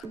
สวั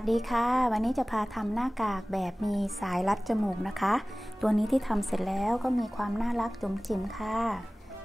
สดีค่ะ วันนี้จะพาทำหน้ากากแบบมีสายรัดจมูกนะคะ ตัวนี้ที่ทำเสร็จแล้วก็มีความน่ารักจุ๋มจิ๋มค่ะ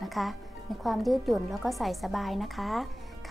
นะคะ มีความยืดหยุ่นแล้วก็ใส่สบายนะคะ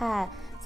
ค่ะ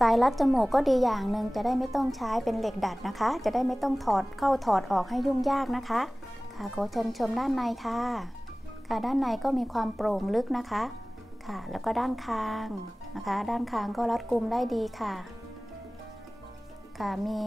สายรัดจมูกก็ดีอย่างหนึ่งจะได้ไม่ต้องใช้เป็นเหล็กดัดนะคะ จะได้ไม่ต้องถอดเข้าถอดออกให้ยุ่งยากนะคะ ค่ะขอเชิญชมด้านในค่ะ ค่ะด้านในก็มีความโปร่งลึกนะคะ ค่ะ แล้วก็ด้านคางนะคะ ด้านคางก็รัดกุมได้ดีค่ะ ค่ะมี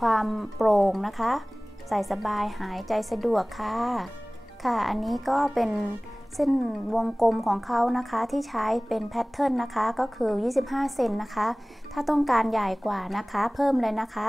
ความโปร่งนะคะ ใส่สบายหายใจสะดวกค่ะ ค่ะอันนี้ก็เป็นเส้นวงกลมของเขานะคะที่ใช้เป็นแพทเทิร์นนะคะก็คือ 25 เซนนะคะ ถ้าต้องการใหญ่กว่านะคะ เพิ่มเลยนะคะ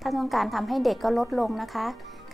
ถ้าต้องการทำให้เด็กก็ลดลงนะคะ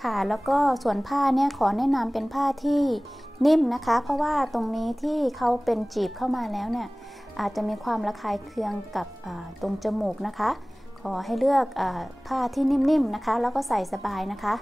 ค่ะ แล้วก็ส่วนผ้าเนี่ยขอแนะนำเป็นผ้าที่นิ่มนะคะ เพราะว่าตรงนี้ที่เขาเป็นจีบเข้ามาแล้วเนี่ยอาจจะมีความระคายเคืองกับตรงจมูกนะคะ ขอให้เลือกอผ้าที่นิ่มๆนะคะ แล้วก็ใส่สบายนะคะ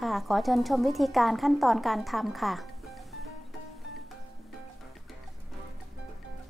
ค่ะ ขอเชิญชมวิธีการขั้นตอนการทำค่ะ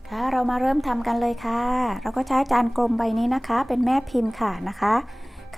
ค่ะ เรามาเริ่มทำกันเลยค่ะ เราก็ใช้จานกลมใบนี้นะคะ เป็นแม่พิมพ์ค่ะนะคะ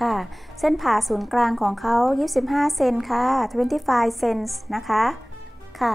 ค่ะ เส้นผ่าศูนย์กลางของเขา 25 เซนค่ะ 25 เซนนะคะ ค่ะ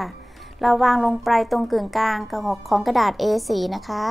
เราวางลงไปตรงกึ่งกลางของกระดาษ A4 นะคะ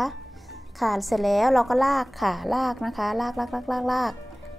ค่ะเสร็จแล้วเราก็ลากค่ะ ลากนะคะ ลากลากลากลากลาก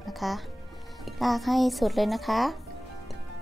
นะคะ ลากให้สุดเลยนะคะ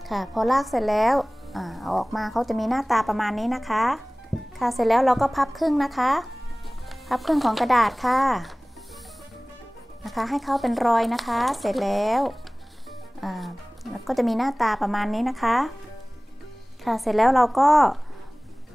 ค่ะ พอลากเสร็จแล้วเอาออกมาเขาจะมีหน้าตาประมาณนี้นะคะ ค่ะ เสร็จแล้วเราก็พับครึ่งนะคะ พับครึ่งของกระดาษค่ะ นะคะ ให้เข้าเป็นรอยนะคะ เสร็จแล้วแล้วก็จะมีหน้าตาประมาณนี้นะคะ ค่ะ เสร็จแล้วเราก็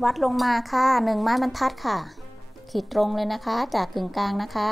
วัดลงมาค่ะหนึ่งไม้บรรทัดค่ะ ขีดตรงเลยนะคะ จากกึ่งกลางนะคะ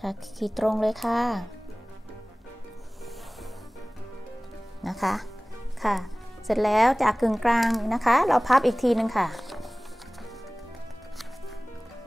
ค่ะ ขีดตรงเลยค่ะ นะคะ ค่ะ เสร็จแล้วจากกึ่งกลางนะคะ เราพับอีกทีนึงค่ะ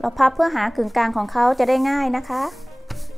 เราพับเพื่อหากึ่งกลางของเขาจะได้ง่ายนะคะ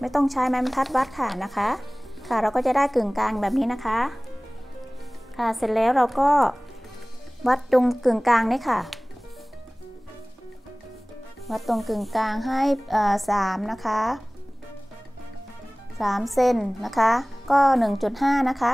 ไม่ต้องใช้ไม้บรรทัดวัดค่ะนะคะ ค่ะเราก็จะได้กึ่งกลางแบบนี้นะคะ ค่ะเสร็จแล้วเราก็วัดตรงกึ่งกลางนี่ค่ะ วัดตรงกึ่งกลางให้สามนะคะ3เซนนะคะ ก็ 1.5 นะคะ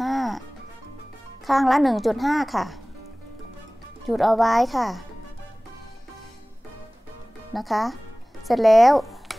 1.5 ข้างละ 1.5 ค่ะ จุดเอาไว้ค่ะ นะคะ เสร็จแล้ว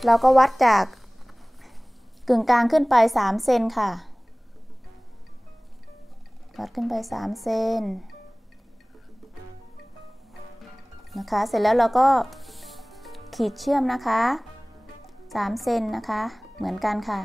เราก็วัดจากกึ่งกลางขึ้นไป 3 เซนค่ะ วัดขึ้นไป 3 เซนนะคะ เสร็จแล้วเราก็ขีดเชื่อมนะคะ 3 เซนนะคะ เหมือนกันค่ะ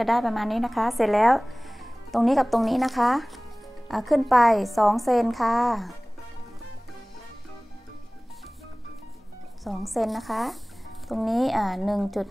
จะได้ประมาณนี้นะคะ เสร็จแล้วตรงนี้กับตรงนี้นะคะขึ้นไป 2 เซนค่ะ 2 เซนนะคะ ตรงนี้อ่า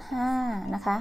1.5 นะคะ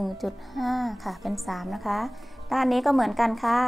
1.5 ค่ะเป็น 3 นะคะ ด้านนี้ก็เหมือนกันค่ะ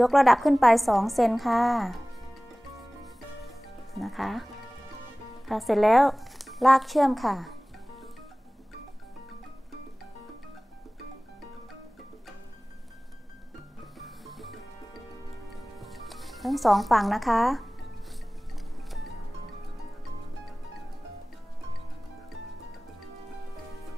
ยกระดับขึ้นไป 2 เซนค่ะ นะคะ ค่ะ เสร็จแล้วลากเชื่อมค่ะ ทั้งสองฝั่งนะคะ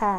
ค่ะ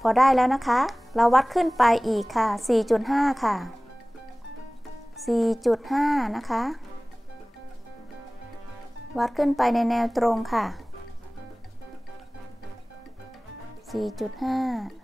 พอได้แล้วนะคะ เราวัดขึ้นไปอีกค่ะ 4.5 ค่ะ 4.5 นะคะ วัดขึ้นไปในแนวตรงค่ะ 4.5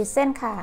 ขีดเส้นค่ะ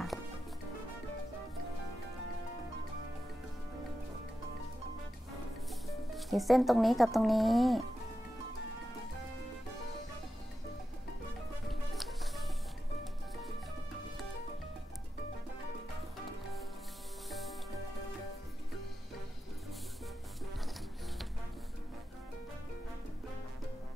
ขีดเส้นตรงนี้กับตรงนี้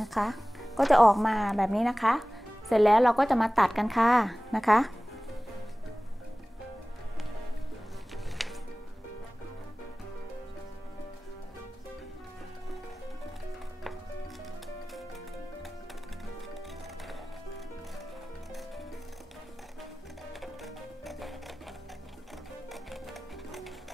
นะคะก็จะออกมาแบบนี้นะคะ เสร็จแล้วเราก็จะมาตัดกันค่ะนะคะ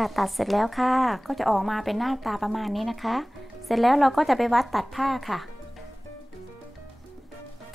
ค่ะตัดเสร็จแล้วค่ะ ก็จะออกมาเป็นหน้าตาประมาณนี้นะคะ เสร็จแล้วเราก็จะไปวัดตัดผ้าค่ะ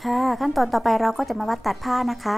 ค่ะ ขั้นตอนต่อไปเราก็จะมาวัดตัดผ้านะคะ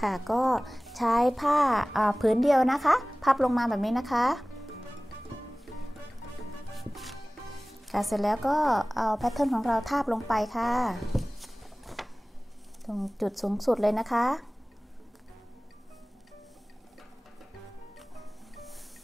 ค่ะ ก็ใช้ผ้าผืนเดียวนะคะ พับลงมาแบบนี้นะคะ ค่ะ เสร็จแล้วก็เอาแพทเทิร์นของเราทาบลงไปค่ะ ตรงจุดสูงสุดเลยนะคะ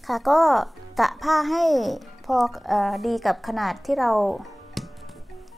ค่ะก็กะผ้าให้ พออดีกับขนาดที่เรา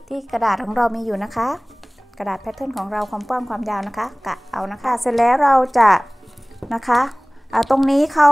ที่กระดาษของเรามีอยู่นะคะ กระดาษแพทเทิร์นของเราความกว้างความยาวนะคะกะเอานะคะ เสร็จแล้วเราจะนะคะตรงนี้เขา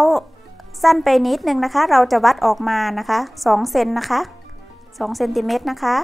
สั้นไปนิดนึงนะคะ เราจะวัดออกมานะคะ2เซนนะคะ2เซนติเมตรนะคะ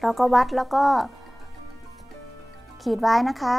เราก็วัดแล้วก็ขีดไว้นะคะ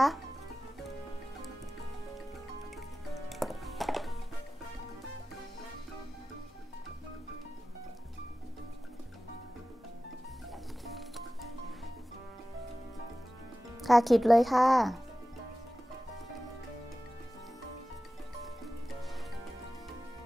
ค่ะขีดเลยค่ะ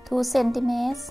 2 centimeters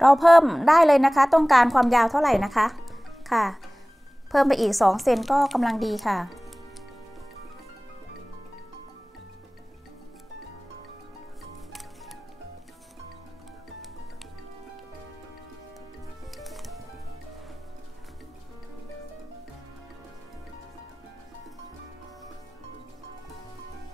เราเพิ่มได้เลยนะคะ ต้องการความยาวเท่าไหร่นะคะ ค่ะ เพิ่มไปอีก 2 เซนก็กำลังดีค่ะ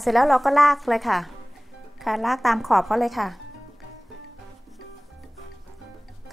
เสร็จแล้วเราก็ลากเลยค่ะ ค่ะลากตามขอบเขาเลยค่ะ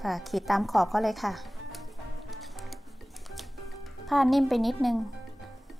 ค่ะขีดตามขอบเขาเลยค่ะ ผ้านิ่มไปนิดนึง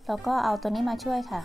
เราก็เอาตัวนี้มาช่วยค่ะ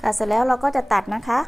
ค่ะเสร็จแล้วเราก็จะตัดนะคะ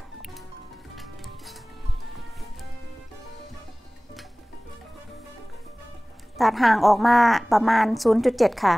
ตัดห่างออกมาประมาณ 0.7 ค่ะ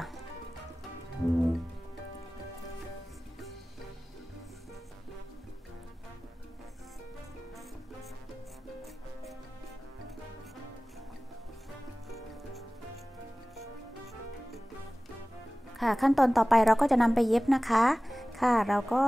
ค่ะขั้นตอนต่อไปเราก็จะนำไปเย็บนะคะ ค่ะเราก็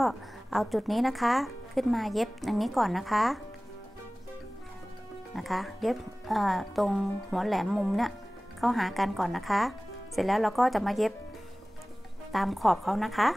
เอาจุดนี้นะคะ ขึ้นมาเย็บอย่างนี้ก่อนนะคะนะคะ เย็บตรงหัวแหลมมุมเนี่ยเข้าหากันก่อนนะคะ เสร็จแล้วเราก็จะมาเย็บตามขอบเขานะคะ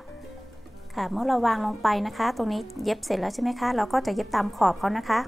ค่ะเมื่อเราวางลงไปนะคะ ตรงนี้เย็บเสร็จแล้วใช่ไหมคะ เราก็จะเย็บตามขอบเขานะคะ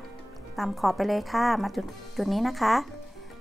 ตามขอบไปเลยค่ะ มาจุดจุดนี้นะคะ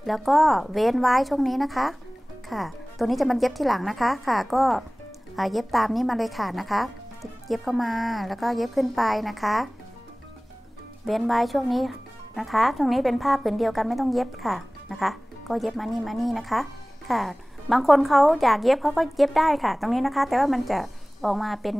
แล้วก็เว้นไว้ช่วงนี้นะคะ ค่ะ ตัวนี้จะมันเย็บที่หลังนะคะ ค่ะ ก็เย็บตามนี้มาเลยค่ะนะคะ เย็บเข้ามาแล้วก็เย็บขึ้นไปนะคะเว้นไว้ช่วงนี้นะคะตรงนี้เป็นผ้าผืนเดียวกันไม่ต้องเย็บค่ะนะคะ ก็เย็บมานี่มานี่นะคะค่ะ บางคนเขาอยากเย็บเขาก็เย็บได้ค่ะ ตรงนี้นะคะ แต่ว่ามันจะออกมาเป็น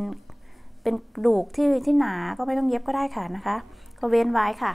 เป็นดูกที่ที่หนาก็ไม่ต้องเย็บก็ได้ค่ะนะคะ ก็เว้นไว้ค่ะ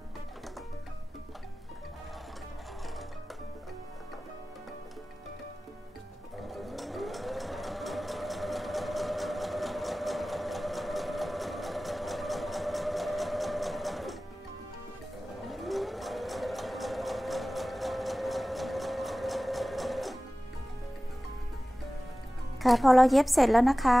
ค่ะพอเราเย็บเสร็จแล้วนะคะ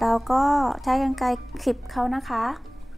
เราก็ใช้กรรไกรคลิปเขานะคะ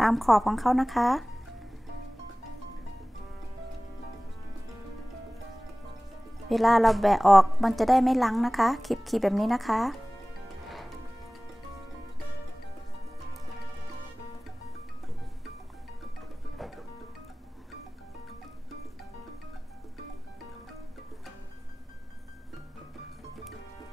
ตามขอบของเขานะคะ เวลาเราแบะออกมันจะได้ไม่ลังนะคะคลิปขีแบบนี้นะคะ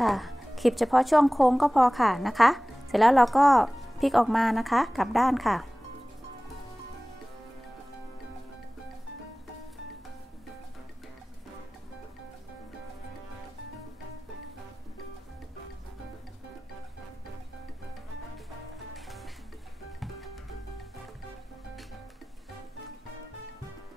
ค่ะคลิปเฉพาะช่วงโค้งก็พอค่ะนะคะ เสร็จแล้วเราก็พลิกออกมานะคะ กลับด้านค่ะ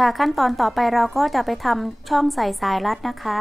ค่ะขั้นตอนต่อไปเราก็จะไปทำช่องใส่สายรัดนะคะ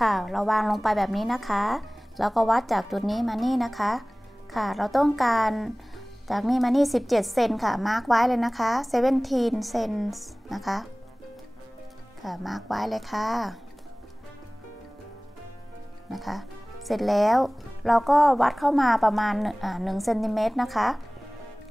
ค่ะเราวางลงไปแบบนี้นะคะ แล้วก็วัดจากจุดนี้มานี่นะคะ ค่ะเราต้องการจากนี่มานี่ 17 เซนค่ะ มาร์กไว้เลยนะคะ17เซนนะคะ ค่ะมาร์กไว้เลยค่ะ นะคะ เสร็จแล้วเราก็วัดเข้ามาประมาณ1เซนติเมตรนะคะ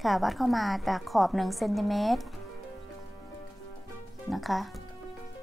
ค่ะวัดเข้ามาจากขอบ1เซนติเมตร นะคะ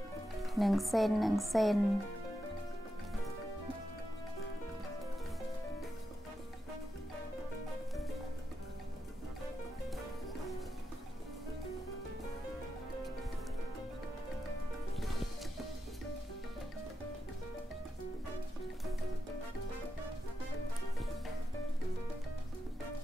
1เซน1เซน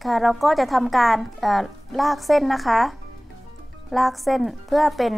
ค่ะเราก็จะทำการลากเส้นนะคะ ลากเส้นเพื่อเป็น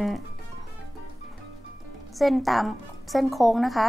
เส้นตามเส้นโค้งนะคะ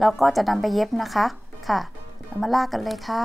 เราก็จะนำไปเย็บนะคะค่ะ เรามาลากกันเลยค่ะ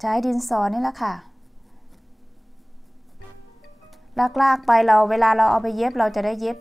ใช้ดินสอนี่แหละค่ะ ลากๆไปเราเวลาเราเอาไปเย็บเราจะได้เย็บ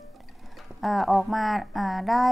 ออกมาได้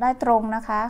ได้ตรงนะคะ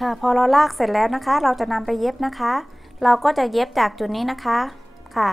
ค่ะพอเราลากเสร็จแล้วนะคะ เราจะนำไปเย็บนะคะ เราก็จะเย็บจากจุดนี้นะคะค่ะ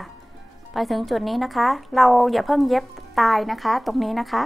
ไปถึงจุดนี้นะคะ เราอย่าเพิ่งเย็บตายนะคะ ตรงนี้นะคะ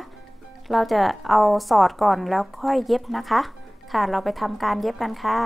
เราจะเอาสอดก่อนแล้วค่อยเย็บนะคะ ค่ะเราไปทำการเย็บกันค่ะ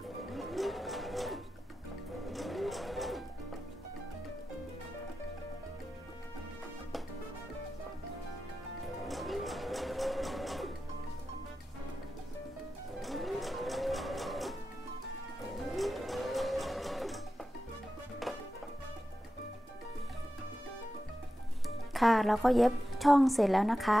ค่ะเราก็เย็บช่องเสร็จแล้วนะคะ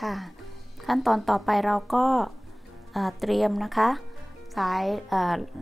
ค่ะ ขั้นตอนต่อไปเราก็เตรียมนะคะ สาย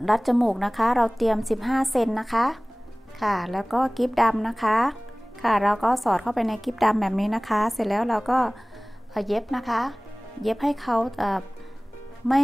รัดจมูกนะคะ เราเตรียม 15 เซนนะคะค่ะแล้วก็กิฟดำนะคะค่ะเราก็สอดเข้าไปในกิฟดำแบบนี้นะคะ เสร็จแล้วเราก็เย็บนะคะ เย็บให้เขาไม่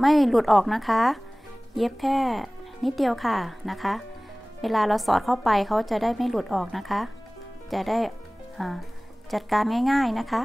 ไม่หลุดออกนะคะ เย็บแค่นิดเดียวค่ะนะคะ เวลาเราสอดเข้าไปเขาจะได้ไม่หลุดออกนะคะ จะได้ จัดการง่ายๆนะคะ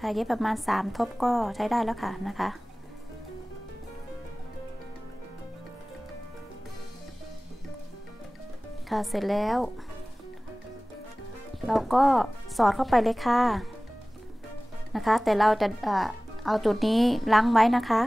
ค่ะเย็บประมาณ 3 ทบก็ใช้ได้แล้วค่ะนะคะ ค่ะเสร็จแล้ว เราก็สอดเข้าไปเลยค่ะนะคะ แต่เราจะเอาจุดนี้ล้างไว้นะคะ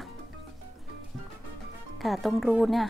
ค่ะตรงรูเนี่ย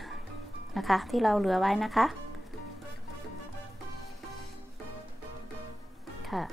นะคะที่เราเหลือไว้นะคะ ค่ะ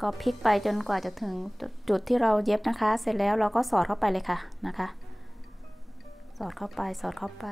ก็พลิกไปจนกว่าจะถึงจุดที่เราเย็บนะคะ เสร็จแล้วเราก็สอดเข้าไปเลยค่ะนะคะ สอดเข้าไปสอดเข้าไป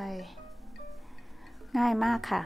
ง่ายมากค่ะ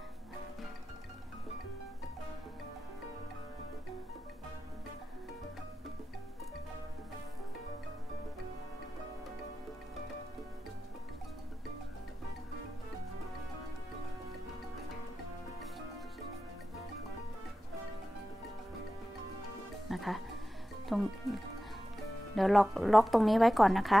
ล็อกตรงนี้ไว้ก่อนนะคะ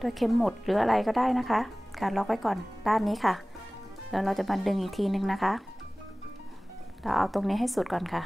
ด้วยเข็มหมุดหรืออะไรก็ได้นะคะ การล็อกไว้ก่อนด้านนี้ค่ะ แล้วเราจะมาดึงอีกทีนึงนะคะ เราเอาตรงนี้ให้สุดก่อนค่ะ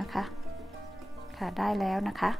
นะคะ ค่ะได้แล้วนะคะ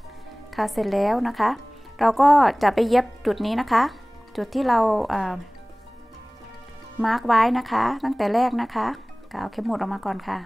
ค่ะเสร็จแล้วนะคะ เราก็จะไปเย็บจุดนี้นะคะ จุดที่เรามาร์กไว้นะคะ ตั้งแต่แรกนะคะก็เอาเข็มหมุดออกมาก่อนค่ะ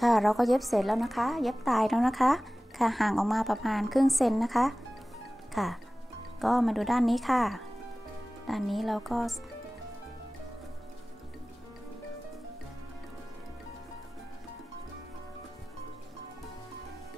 ค่ะเราก็เย็บเสร็จแล้วนะคะ เย็บตายแล้วนะคะ ค่ะห่างออกมาประมาณครึ่งเซนนะคะค่ะ ก็มาดูด้านนี้ค่ะ ด้านนี้เราก็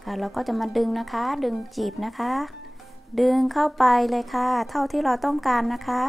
ค่ะเราก็จะมาดึงนะคะ ดึงจีบนะคะ ดึงเข้าไปเลยค่ะ เท่าที่เราต้องการนะคะ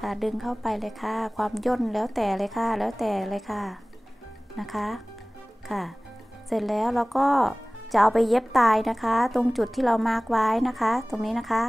ค่ะดึงเข้าไปเลยค่ะ ความย่นแล้วแต่เลยค่ะ แล้วแต่เลยค่ะ นะคะค่ะเสร็จแล้วเราก็จะเอาไปเย็บตายนะคะ ตรงจุดที่เรามาร์กไว้นะคะ ตรงนี้นะคะ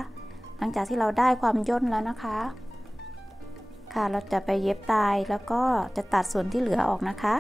หลังจากที่เราได้ความย่นแล้วนะคะ ค่ะเราจะไปเย็บตายแล้วก็จะตัดส่วนที่เหลือออกนะคะ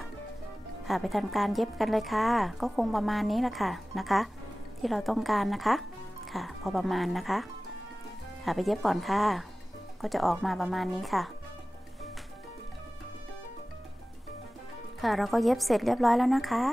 ค่ะไปทำการเย็บกันเลยค่ะ ก็คงประมาณนี้แหละค่ะนะคะ ที่เราต้องการนะคะค่ะ พอประมาณนะคะ ค่ะไปเย็บก่อนค่ะ ก็จะออกมาประมาณนี้ค่ะ ค่ะเราก็เย็บเสร็จเรียบร้อยแล้วนะคะ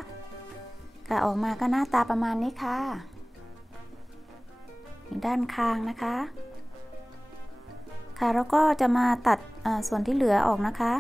ค่ะออกมาก็หน้าตาประมาณนี้ค่ะ ด้านคางนะคะ ค่ะเราก็จะมาตัดส่วนที่เหลือออกนะคะ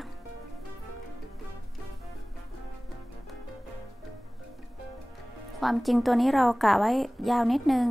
ความจริงตัวนี้เรากะไว้ยาวนิดนึง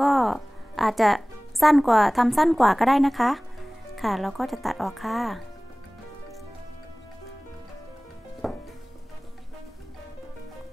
ก็อาจจะสั้นกว่าทำสั้นกว่าก็ได้นะคะ ค่ะเราก็จะตัดออกค่ะ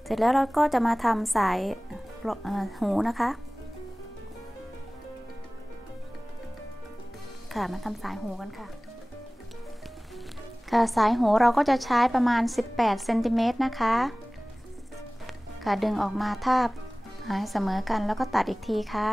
เสร็จแล้วเราก็จะมาทำสายหูนะคะ ค่ะมาทำสายหูกันค่ะ ค่ะสายหูเราก็จะใช้ประมาณ 18เซนติเมตรนะคะ ค่ะดึงออกมาทาบให้เสมอกันแล้วก็ตัดอีกทีค่ะ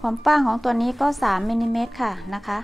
ความป้างของตัวนี้ก็ 3มิลิเมตรค่ะนะคะ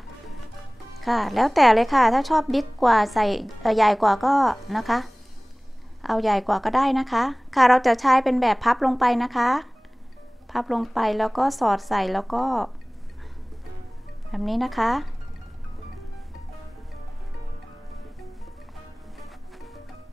ค่ะแล้วแต่เลยค่ะถ้าชอบบิ๊กกว่าใส่ใหญ่กว่าก็นะคะ เอาใหญ่กว่าก็ได้นะคะ ค่ะเราจะใช้เป็นแบบพับลงไปนะคะ พับลงไปแล้วก็สอดใส่แล้วก็ แบบนี้นะคะ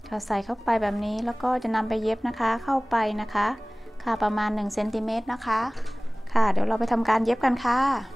ค่ะใส่เข้าไปแบบนี้แล้วก็จะนำไปเย็บนะคะเข้าไปนะคะ ค่ะประมาณ1เซนติเมตรนะคะ ค่ะเดี๋ยวเราไปทำการเย็บกันค่ะ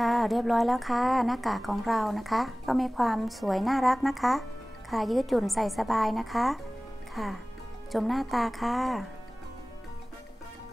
ค่ะ เรียบร้อยแล้วค่ะ หน้ากากของเรานะคะ ก็มีความสวยน่ารักนะคะ ค่ะยืดหยุ่นใส่สบายนะคะ ค่ะ จมหน้าตาค่ะ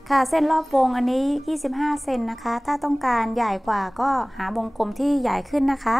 ค่ะเส้นรอบวงอันนี้ 25 เซนนะคะ ถ้าต้องการใหญ่กว่าก็หาวงกลมที่ใหญ่ขึ้นนะคะ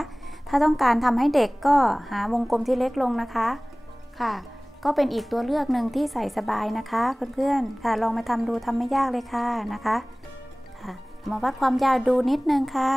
ถ้าต้องการทำให้เด็กก็หาวงกลมที่เล็กลงนะคะ ค่ะ ก็เป็นอีกตัวเลือกหนึ่งที่ใส่สบายนะคะ เพื่อนๆ ค่ะ ลองมาทำดูทำไม่ยากเลยค่ะนะคะค่ะ มาวัดความยาวดูนิดนึงค่ะ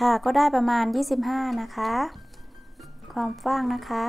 ค่ะก็ได้ประมาณ 25 นะคะ ความฟ้างนะคะ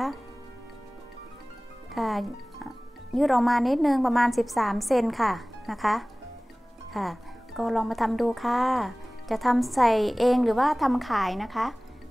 ค่ะ ยืดออกมานิดนึงประมาณ 13 เซนค่ะนะคะค่ะ ก็ลองมาทำดูค่ะ จะทำใส่เองหรือว่าทำขายนะคะ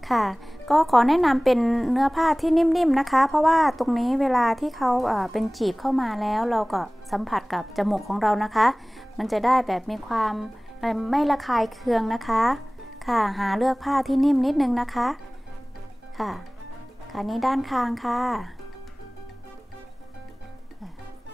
ค่ะ ก็ขอแนะนำเป็นเนื้อผ้าที่นิ่มๆนะคะ เพราะว่าตรงนี้เวลาที่เขาเป็นจีบเข้ามาแล้วเราก็สัมผัสกับจมูกของเรานะคะ มันจะได้แบบมีความไม่ระคายเคืองนะคะ ค่ะหาเลือกผ้าที่นิ่มนิดนึงนะคะค่ะค่ะนี้ด้านคางค่ะ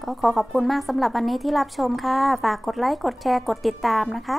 ก็ขอขอบคุณมากสำหรับวันนี้ที่รับชมค่ะ ฝากกดไลค์ กดแชร์ กดติดตามนะคะ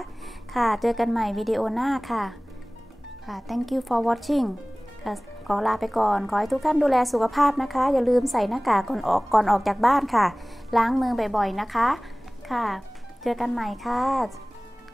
ค่ะ เจอกันใหม่วิดีโอหน้าค่ะ ค่ะ thank you for watching ค่ะขอลาไปก่อน ขอให้ทุกท่านดูแลสุขภาพนะคะ อย่าลืมใส่หน้ากากก่อนออกก่อนออกจากบ้านค่ะ ล้างมือบ่อยๆนะคะ ค่ะ เจอกันใหม่ค่ะ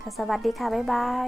ค่ะ สวัสดีค่ะ บ๊ายบาย